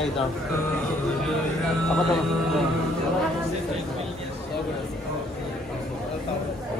Apa itu? Apa itu?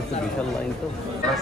Apa bisa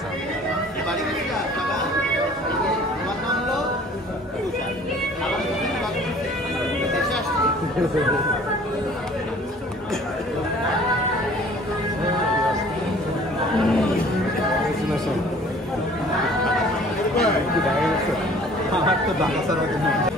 Balik lagi lo.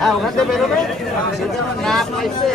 হ্যাঁ ওখানে বেরোবে না পাইছে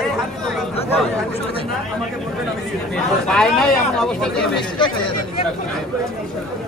পায় নাই অবস্থা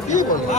কি বলবো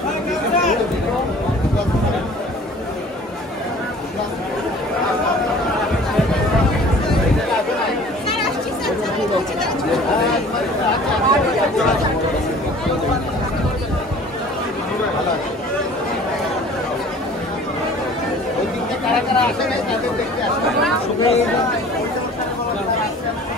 Thank you.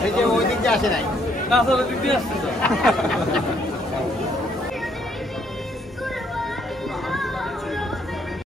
এই ওই দিক দিয়ে আসে নাই না আসলে দিক দিয়ে আসছে